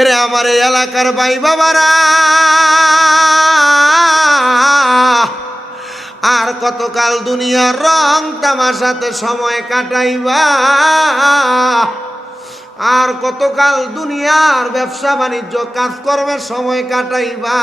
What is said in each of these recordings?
এরে আমার এই এলাকার ভাই বাবারা, আর কতকাল দুনিয়ার রং তামাশাতে সময় কাটাইবা? আর কতকাল দুনিয়ার ব্যবসা বাণিজ্য কাজকর্মের সময় কাটাইবা?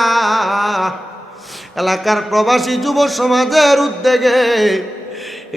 এলাকার প্রবাসী যুব সমাজের উদ্যোগে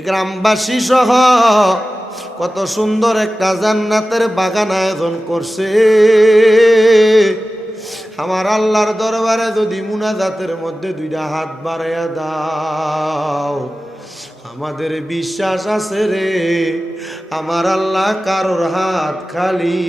গ্রামবাসী সহ কত সুন্দর একটা জান্নাতের বাগান আয়োজন করছে। আমার আল্লাহর দরবারে যদি মুনাজাতের মধ্যে দুইটা হাত বাড়াইয়া দাও, আমাদের বিশ্বাস আছে রে। আমার আল্লাহ কারোর হাত খালি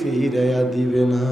ফিরাইয়া দিবে না।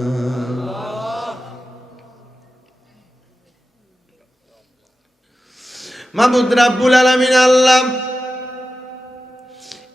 আল্লাহ,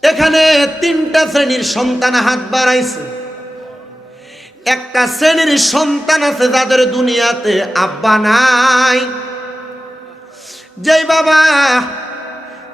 এখানে তিনটা শ্রেণির সন্তান হাত বাড়াইছে। একটা শ্রেণির সন্তান আছে যাদের দুনিয়াতে আব্বা নাই। যেই বাবা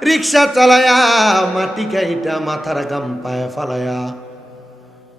রিক্সা চালায়া মাটি কাইটা মাথার গাম পায়ে ফালায়া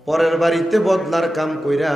পরের বাড়িতে বদলার কাম কইরা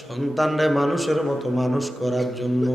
সন্তানরে মানুষের মতো মানুষ করার জন্য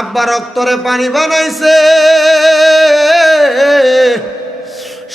আব্বা রক্তরে পানি বানাইছে।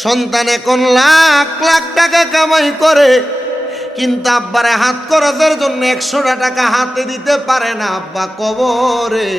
সন্তান এখন লাখ লাখ টাকা কামাই করে। কিন্তু আব্বারে হাত খরচের জন্য একশোটা টাকা হাতে দিতে পারে না আব্বা, কবরে।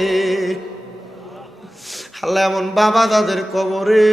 হাল্লা এমন বাবা দাদের কবরে।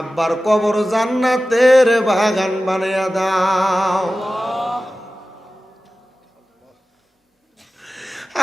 আব্বার কবর জান্নাতের বাগান বানিয়ে দাও।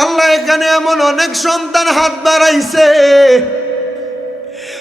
আল্লাহ এখানে এমন অনেক সন্তান হাত বাড়াইছে।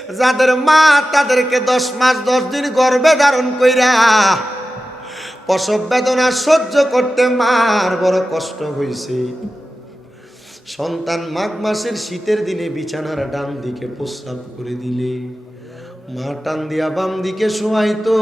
যাদের মা তাদেরকে দশ মাস, দশ দিন গর্ভে ধারণ কইরা প্রসব বেদনা সহ্য করতে মার বড় কষ্ট হয়েছে সন্তান মাঘ মাসের শীতের দিনে বিছানার ডান দিকে প্রস্রাব করে দিলে। মা টান দিয়া বাম দিকে শোয়াইতো,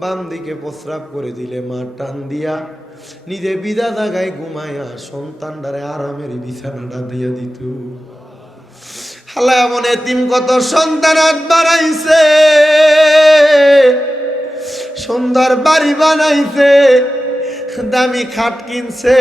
বাম দিকে প্রস্রাব করে দিলে। মা টান দিয়া নিজে বিদা জাগায় ঘুমায়া সন্তানটারে আরামের বিছানাটা দিয়া দিত। হালা এমন এতিম কত সন্তান হাত বাড়াইছে সুন্দর বাড়ি বানাইছে, দামি খাট কিনছে,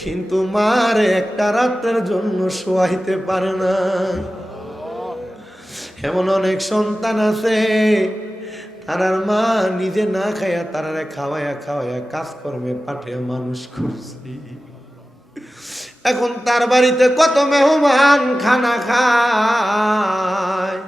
কিন্তু মার একটা রাতের জন্য শোয়াইতে পারে না। এমন অনেক সন্তান আছে, তারার মা নিজে না খাইয়া তারারে খাওয়াইয়া খাওয়াইয়া কাজকর্মে পাঠিয়ে মানুষ করছে এখন তার বাড়িতে কত মেহমান খানা খায়।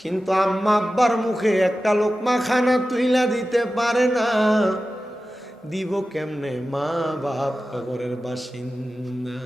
কিন্তু আম্মা আব্বার মুখে একটা লোকমা খানা তুইলা দিতে পারে না। দিব কেমনে মা বাপ কবরের বাসিন্দা।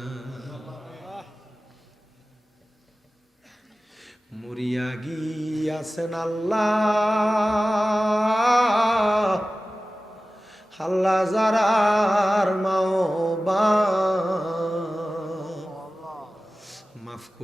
মরিয়া গিয়াছেন আল্লাহ। আল্লাহ যারার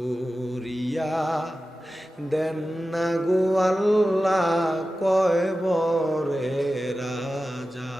করিয়া দেন না গো আল্লাহ কয় বরে রাজা।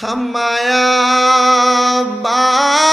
হামায়া বা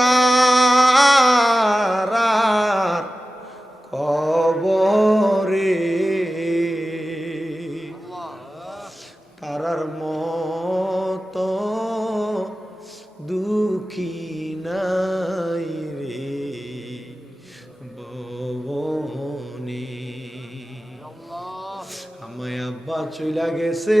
চইলা গেছে।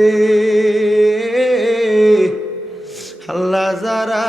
আল্লাহ যারা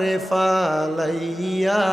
রে ফালাইয়া,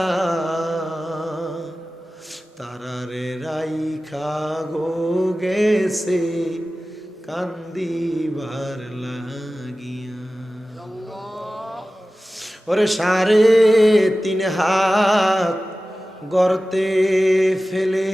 তারারে রাইখা গো গেছে, কান্দিবার লাগিয়া। ওরে সারে তিন হাত গর্তে ফেলে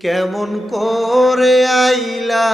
কেমন করে আইলা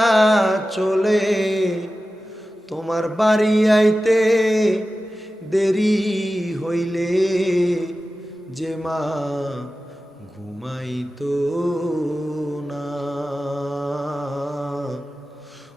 চলে? তোমার বাড়ি আইতে দেরি হইলে যে মা ঘুমাইতো না।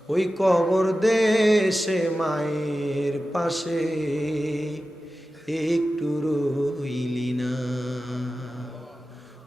ওই কবর দেশে মায়ের পাশে একটু রইলি না।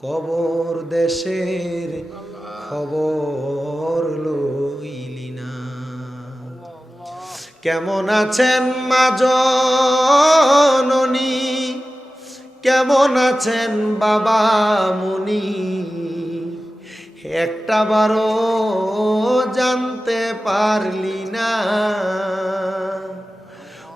কবর দেশের খবর লইলি না। কেমন আছেন মা জননী? কেমন আছেন বাবা মুনি? একটা বারো জানতে পারলি না।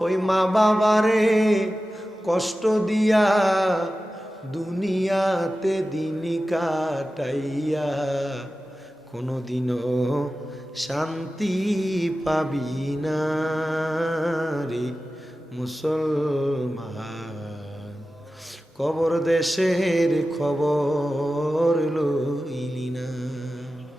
ওই মা বাবারে কষ্ট দিয়া দুনিয়াতে দিন কাটাইয়া কোনোদিনও শান্তি পাবি না রে মুসলমান। কবর দেশের খবর লইলি না।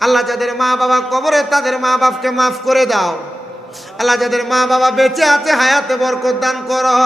আল্লাহ যাদের মা বাবা কবরে, তাদের মা বাপকে মাফ করে দাও। আল্লাহ যাদের মা বাবা বেঁচে আছে, হায়াতে বরকত দান করো।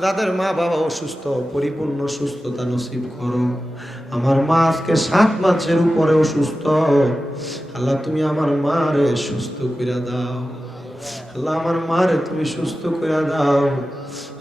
যাদের মা বাবা অসুস্থ, পরিপূর্ণ সুস্থতা নসিব করো। আমার মা আজকে সাত মাসের উপরে অসুস্থ। আল্লাহ, তুমি আমার মারে সুস্থ করে দাও। আল্লাহ, আমার মারে তুমি সুস্থ করে দাও।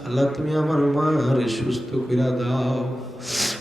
আল্লাহ, তুমি আমার মারে সুস্থ করে দাও।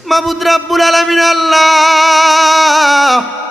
মাবুদ রাব্বুল আলামিন, আল্লাহ!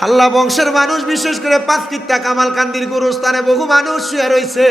হাল্লা বংশের মানুষ, বিশেষ করে পাঁচ কিত্তা কামাল কান্দির গুরুস্থানে বহু মানুষ শুয়ে রয়েছে।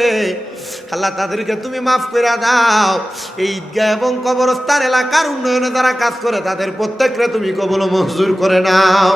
আল্লাহ তাদেরকে তুমি মাফ করে দাও। এই ঈদগাহ এবং কবরস্থান এলাকার উন্নয়নে যারা কাজ করে, তাদের প্রত্যেককে তুমি কবল মঞ্জুর করে নাও।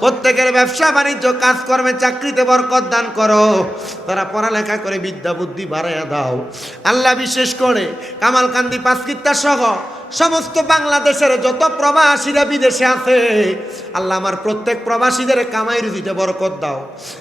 প্রত্যেকের ব্যবসা, বাণিজ্য, কাজকর্মে চাকরিতে বরকত দান করো। তারা পড়ালেখা করে বিদ্যা, বুদ্ধি বাড়াইয়া দাও। আল্লাহ বিশেষ করে কামাল কামালকান্দি পাঁচকিত্তা সহ সমস্ত বাংলাদেশের যত প্রবাসীরা বিদেশে আছে, আল্লাহ আমার প্রত্যেক প্রবাসীদের কামাই রুজিতে বরকত দাও।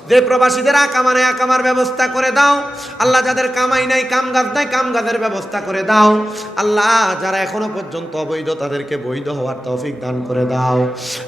যে প্রবাসীদের আকামারে আকামার ব্যবস্থা করে দাও। আল্লাহ যাদের কামাই নাই কাম গাছ নাই কাম গাছের ব্যবস্থা করে দাও। আল্লাহ যারা এখনও পর্যন্ত অবৈধ, তাদেরকে বৈধ হওয়ার তৌফিক দান করে দাও।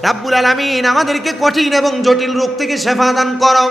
রাব্বুল আলামিন, আমাদেরকে কঠিন এবং জটিল রোগ থেকে সেবা দান করো।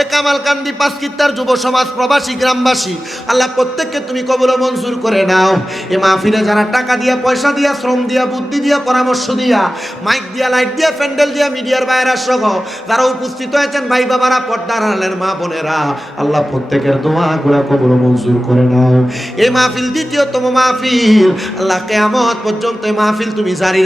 এ কামালকান্দি পাঁচকিত্তার যুব সমাজ প্রবাসী, গ্রামবাসী, আল্লাহ প্রত্যেককে তুমি কবল মঞ্জুর করে নাও। এ মাহফিলে যারা টাকা দিয়া পয়সা দিয়া, শ্রম দিয়া, বুদ্ধি দিয়া, পরামর্শ দিয়া, মাইক দিয়া, লাইট দিয়া, প্যান্ডেল দিয়া মিডিয়ার বাইরা সহ যারা উপস্থিত হয়েছেন, ভাই বাবারা, পর্দার আড়ালের মা বোনেরা, আল্লাহ প্রত্যেকের দোয়া গুলা কবল মঞ্জুর করে নাও। এই মাহফিল দ্বিতীয়তম মাহফিল। আল্লাহ কেয়ামত পর্যন্ত এই মাহফিল তুমি জারি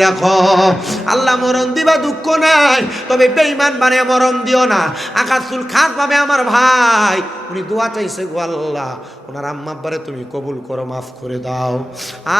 রাখো। আল্লাহ মরণ দিবা, দুঃখ নাই, তবে বেঈমান বানিয়ে মরণ দিও না। আকাশুল খাস পাবে আমার ভাই। উনি দোয়া চাইছে, গো আল্লাহ, ওনার আম্মা আব্বারে তুমি কবুল করো, মাফ করে দাও।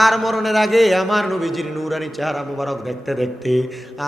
আর মরণের আগে আমার নবীজির নুরানি চেহারা মুবারক দেখতে দেখতে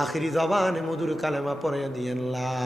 আখিরি জবানে মধুর কালেমা পরে দিয়েন, লা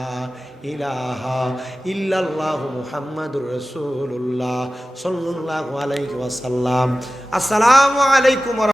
ইলাহা ইল্লাল্লাহু মুহাম্মাদুর রাসূলুল্লাহ সাল্লাল্লাহু আলাইহি ওয়াসাল্লাম। আসসালামু আলাইকুম